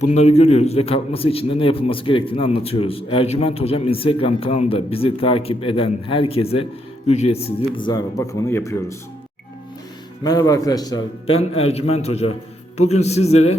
bunları görüyoruz ve kalkması için de ne yapılması gerektiğini anlatıyoruz. Ercüment Hocam Instagram kanalında bizi takip eden herkese ücretsiz yıldızlama bakımını yapıyoruz. Merhaba arkadaşlar, ben Ercüment Hoca. Bugün sizlere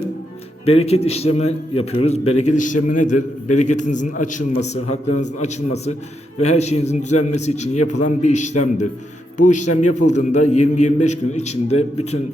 bereket işlemi yapıyoruz. Bereket işlemi nedir? Bereketinizin açılması, haklarınızın açılması ve her şeyinizin düzelmesi için yapılan bir işlemdir. Bu işlem yapıldığında 20-25 gün içinde bütün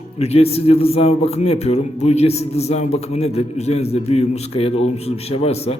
ücretsiz yıldızlama bakımı yapıyorum. Bu ücretsiz yıldızlama bakımı nedir? Üzerinizde büyü, muska ya da olumsuz bir şey varsa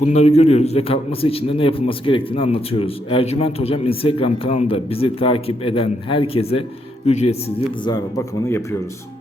bunları görüyoruz ve kalkması için de ne yapılması gerektiğini anlatıyoruz. Ercüment Hocam Instagram kanalında bizi takip eden herkese ücretsiz yıldızlama bakımını yapıyoruz.